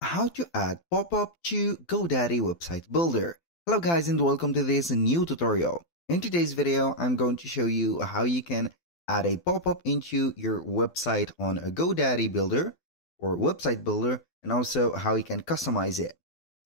how to add pop-up to GoDaddy website builder. Hello guys and welcome to this new tutorial. In today's video, I'm going to show you how you can add a pop-up into your website on a GoDaddy builder or website builder and also how you can customize it.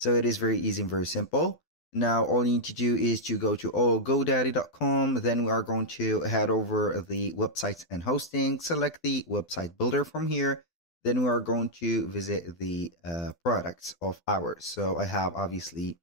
So it is very easy and very simple. Now all you need to do is to go to all GoDaddy.com. Then we are going to head over the websites and hosting, select the website builder from here then we are going to visit the uh, products of ours. So I have obviously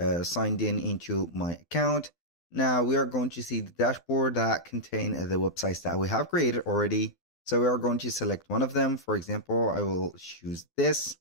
uh, signed in into my account. Now we are going to see the dashboard that contain the websites that we have created already. So we are going to select one of them. For example, I will choose this.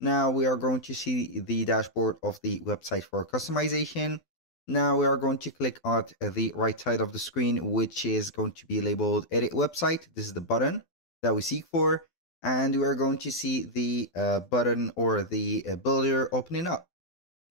Now we are going to see the dashboard of the website for customization. Now we are going to click on the right side of the screen, which is going to be labeled edit website. This is the button that we seek for and we're going to see the uh, button or the uh, builder opening up.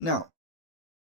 Now,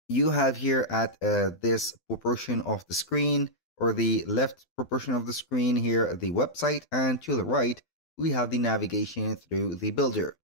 you have here at uh, this proportion of the screen or the left proportion of the screen here the website and to the right we have the navigation through the builder.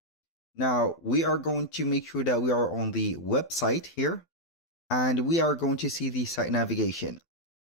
Now we are going to make sure that we are on the website here and we are going to see the site navigation.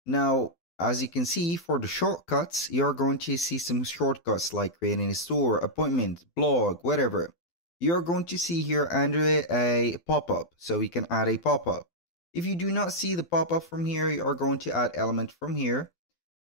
Now as you can see, for the shortcuts, you're going to see some shortcuts like creating a store, appointment, blog, whatever. You're going to see here under a pop-up, so we can add a pop-up. If you do not see the pop-up from here, you are going to add element from here.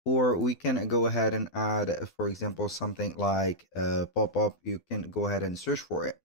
Or we can go ahead and add, for example, something like a pop-up. You can go ahead and search for it.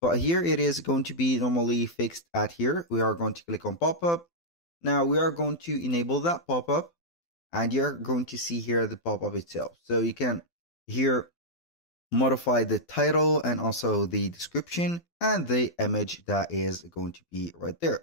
But here it is going to be normally fixed at here. We are going to click on pop-up. Now we are going to enable that pop-up and you're going to see here the pop-up itself. So you can here modify the title and also the description and the image that is going to be right there.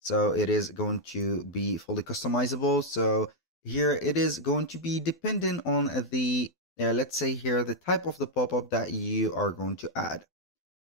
So it is going to be fully customizable. So here it is going to be dependent on the, uh, let's say here, the type of the pop-up that you are going to add.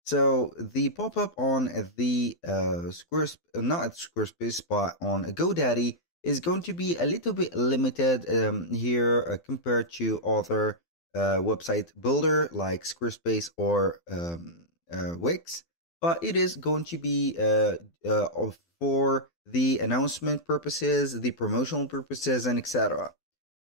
So the pop-up on the uh, Squarespace, not Squarespace, but on GoDaddy is going to be a little bit limited um, here uh, compared to other uh, website builder like Squarespace or um, uh, Wix, but it is going to be uh, uh, for the announcement purposes, the promotional purposes, and etc.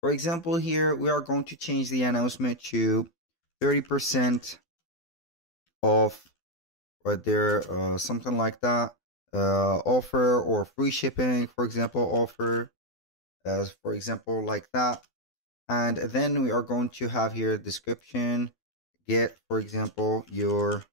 For example, here we are going to change the announcement to 30% off right there, uh, something like that uh, offer or free shipping, for example, offer, as for example, like that. And then we are going to have here description, get, for example, your,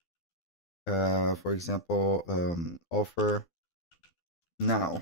uh, for example, um, offer now.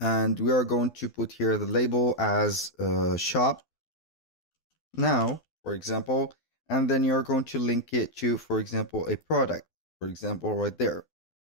And we are going to put here the label as uh, shop now, for example, and then you're going to link it to, for example, a product, for example, right there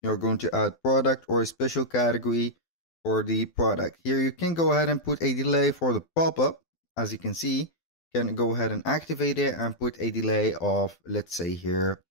you're going to add product or a special category for the product. Here you can go ahead and put a delay for the pop-up. As you can see, you can go ahead and activate it and put a delay of, let's say here,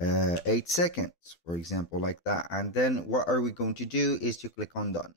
uh, 8 seconds, for example, like that. And then what are we going to do is to click on done.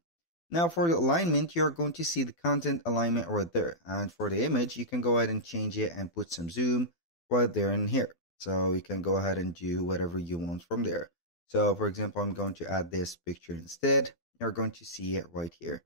Now for the alignment, you're going to see the content alignment right there. And for the image, you can go ahead and change it and put some zoom right there and here. So you can go ahead and do whatever you want from there. So for example, I'm going to add this picture instead. You're going to see it right here.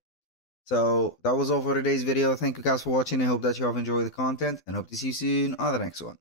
So that was all for today's video. Thank you guys for watching. I hope that you have enjoyed the content and hope to see you soon on the next one.